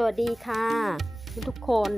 สวัสดีค่ะ ทุกคน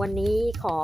วันนี้ขอ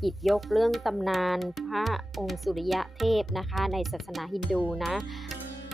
หยิบยกเรื่องตำนานพระองค์สุริยะเทพนะคะ ในศาสนาฮินดูนะ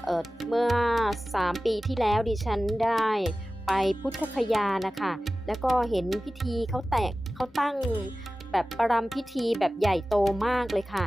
เเมื่อ 3 ปีที่แล้วดิฉันได้ไปพุทธคยานะคะ แล้วก็เห็นพิธีเขาแตกเขาตั้งแบบประรำพิธีแบบใหญ่โตมากเลยค่ะ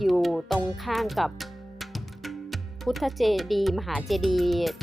อยู่ตรงข้างกับพุทธเจดีมหาเจดี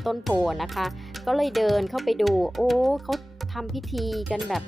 ต้นโพนะคะ ก็เลยเดินเข้าไปดู โอ้เขาทำพิธีกันแบบ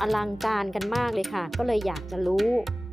อลังการกันมากเลยค่ะ ก็เลยอยากจะรู้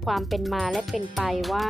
ความเป็นมาและเป็นไปว่า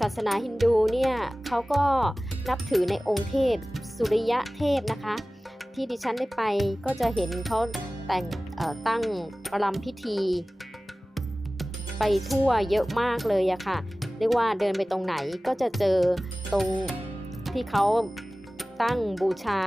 ศาสนาฮินดูเนี่ยเขาก็นับถือในองค์เทพสุริยะเทพนะคะ ที่ดิฉันได้ไปก็จะเห็นเขาแต่งตั้งประรำพิธี ไปทั่วเยอะมากเลยอะค่ะเรียกว่าเดินไปตรงไหนก็จะเจอตรงที่เขาตั้งบูชา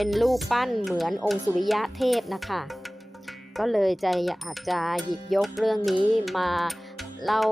เป็นรูปปั้นเหมือนองค์สุริยะเทพนะคะ ก็เลยจะอากจะหยิบยกเรื่องนี้มาเล่า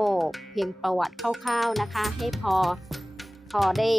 เพียงประวัติคร่าวๆนะคะ ให้พอพอได้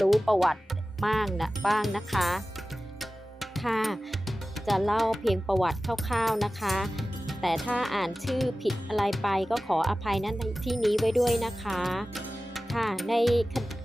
รู้ประวัติบ้างนะบ้างนะคะค่ะจะเล่าเพียงประวัติคร่าวๆนะคะ แต่ถ้าอ่านชื่อผิดอะไรไปก็ขออภัยนั้นที่นี้ไว้ด้วยนะคะค่ะใน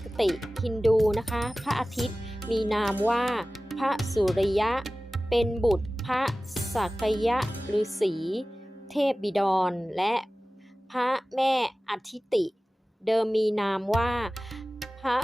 คติฮินดูนะคะ พระอาทิตย์มีนามว่า พระสุริยะ เป็นบุตรพระสักยะฤาษีเทพบิดรและพระแม่อาทิติ เดิมมีนามว่าพระ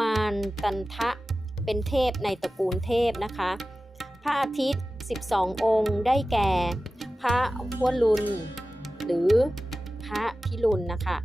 มารตันทะเป็นเทพในตระกูลเทพนะคะ พระอาทิตย์ 12 องค์ได้แก่ พระพวลุน หรือพระพิรุณนะคะ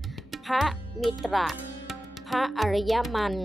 พระมิตร พระอริยมัน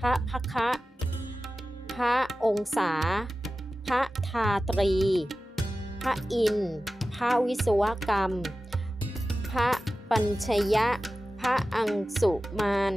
พระพักคะ พระองศา พระทาตรี พระอิน พระวิศวกรรม พระปัญชยะ พระอังสุมาน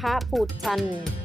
พระปุชัน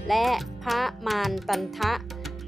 และพระมารตันทะ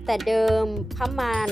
แต่เดิมพระมาร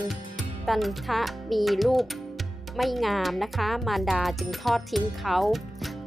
ตันทะมีรูปไม่งามนะคะ มารดาจึงทอดทิ้งเขา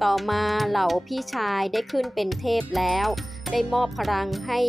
ต่อมาเหล่าพี่ชายได้ขึ้นเป็นเทพแล้ว ได้มอบพลังให้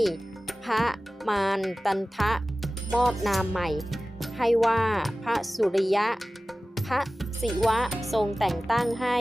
พระมารตันทะมอบนามใหม่ ให้ว่าพระสุริยะ พระศิวะทรงแต่งตั้งให้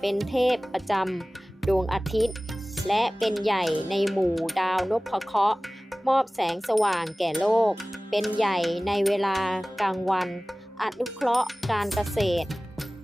เป็นเทพประจำดวงอาทิตย์ และเป็นใหญ่ในหมู่ดาวนพเคราะห์มอบแสงสว่างแก่โลก เป็นใหญ่ในเวลากลางวันอนุเคราะห์การเกษตร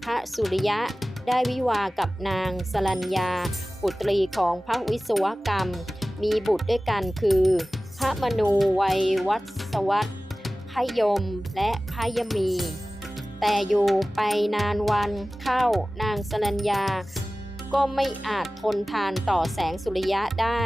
พระสุริยะได้วิวากับนางสรัญญาปุตรีของพระวิศวกรรม มีบุตรด้วยกันคือ พระมนูวัยวัศวัตพยมและพยมี แต่อยู่ไปนานวันเข้านางสรัญญา ก็ไม่อาจทนทานต่อแสงสุริยะได้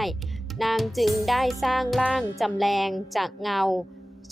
นางจึงได้สร้างร่างจำแรงจากเงา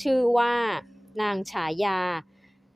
ชื่อว่านางฉายา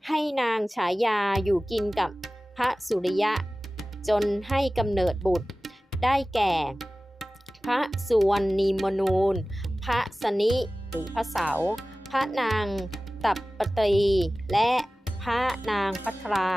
ให้นางฉายาอยู่กินกับพระสุริยะ จนให้กำเนิดบุตรได้แก่ พระสุวรรณีมนูล พระสนิหรือพระเสา พระนางตับปตรี และพระนางพัทรา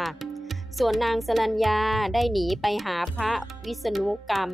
ส่วนนางสรัญญาได้หนีไปหาพระวิษณุกรรม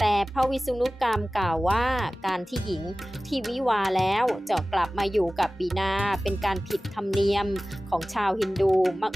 แต่พระวิษณุกรรมกล่าวว่าการที่หญิงที่วิวาแล้วจะกลับมาอยู่กับบีนาเป็นการผิดธรรมเนียมของชาวฮินดู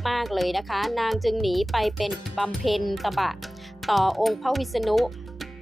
มาก ๆ เลยนะคะ นางจึงหนีไปเป็นบำเพ็ญตบะ ต่อองค์พระวิษณุ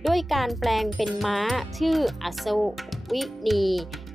ด้วยการแปลงเป็นม้าชื่ออัศวินี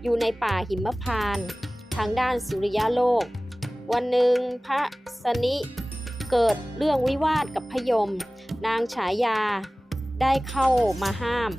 อยู่ในป่าหิมพาน ทางด้านสุริยะโลก วันหนึ่งพระสนิเกิดเรื่องวิวาทกับพยม นางฉายาได้เข้ามาห้าม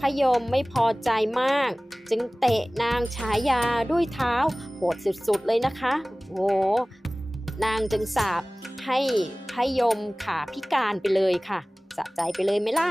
พยมไม่พอใจมาก จึงเตะนางฉายาด้วยเท้าโหดสุดๆเลยนะคะโอ้โหนางจึงสาบให้พยมขาพิการไปเลยค่ะ สะใจไปเลยไหมล่ะ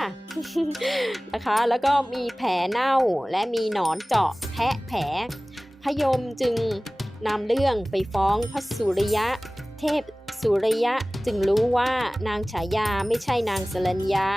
นะคะ แล้วก็มีแผลเน่าและมีหนอนเจาะแทะแผลพยมจึงนำเรื่องไปฟ้องพระสุริยะ เทพสุริยะจึงรู้ว่านางฉายาไม่ใช่นางสรัญญา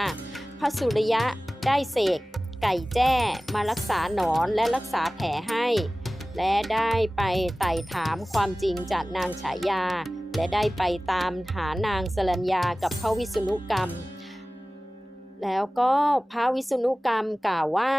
พระสุริยะได้เสกไก่แจ้มารักษาหนอนและรักษาแผลให้ และได้ไปไต่ถามความจริงจากนางฉายา และได้ไปตามหานางสรัญญากับพระวิษณุกรรม แล้วก็พระวิษณุกรรมกล่าวว่า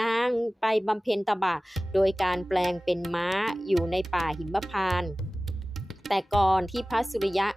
นางไปบำเพ็ญตบะโดยการแปลงเป็นม้าอยู่ในป่าหิมพานต์แต่ก่อนที่พระสุริยะ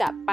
จะไป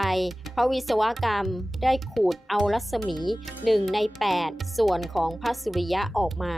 พระวิศวกรรมได้ขูดเอารัศมีหนึ่งใน 8 ส่วนของพระสุริยะออกมา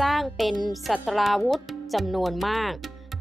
สร้างเป็นสัตราวุธจำนวนมาก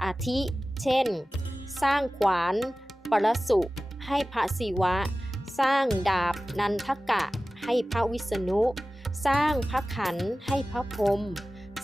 อาทิเช่น สร้างขวานปรสุให้พระศิวะ สร้างดาบนันทกะ ให้พระวิษณุ สร้างพระขันให้พระพรม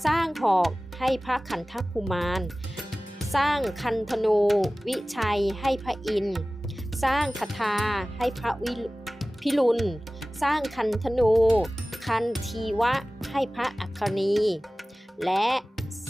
สร้างหอกให้พระขันธกุมาร สร้างคันธนูวิชัยให้พระอินทร์ สร้างคทาให้พระวิพิรุณ สร้างคันธนู คันทีวะให้พระอัคคณีและ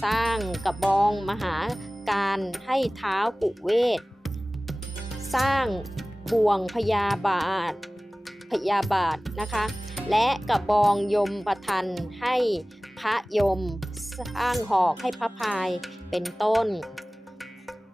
สร้างกระบองมหาการให้เท้าวกุเวท สร้างบ่วงพยาบาท พยาบาทนะคะ และกระบองยมประทันให้พระยมสร้างหอกให้พระพายเป็นต้น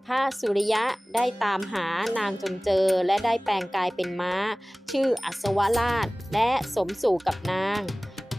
พระสุริยะได้ตามหานางจนเจอและได้แปลงกายเป็นม้า ชื่ออัศวราชและสมสู่กับนาง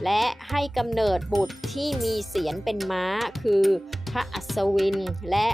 และให้กำเนิดบุตรที่มีเสียนเป็นม้า คือพระอัศวินและ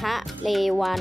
พระเลวัน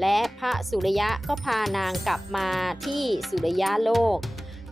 และพระสุริยะก็พานางกลับมาที่สุริยะโลก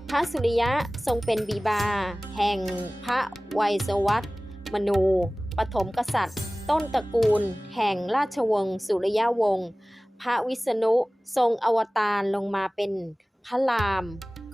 พระสุริยะทรงเป็นบิบา แห่งพระไวยสวัตมนู ปฐมกษัตริย์ ต้นตระกูล แห่งราชวงศ์สุริยะวงศ์พระวิษณุทรงอวตารลงมาเป็นพระราม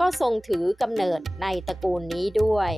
ก็ทรงถือกำเนิดในตระกูลนี้ด้วย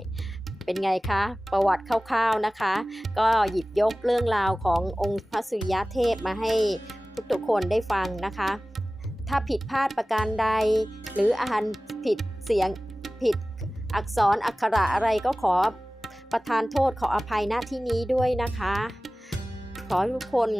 เป็นไงคะ ประวัติคร่าวๆนะคะ ก็หยิบยกเรื่องราวขององค์พระสุริยะเทพมาให้ ทุกๆ คนได้ฟังนะคะ ถ้าผิดพลาดประการใด หรืออ่านผิดเสียงผิดอักษรอักขระอะไรก็ขอประทานโทษขออภัยณที่นี้ด้วยนะคะ ขอทุกคน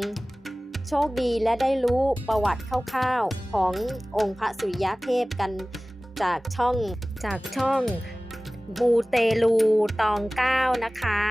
โชคดีและได้รู้ประวัติคร่าวๆขององค์พระสุริยะเทพกันจากช่องจากช่องมูเตลูตองเก้านะคะ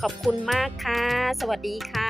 ขอบคุณมากค่ะ สวัสดีค่ะ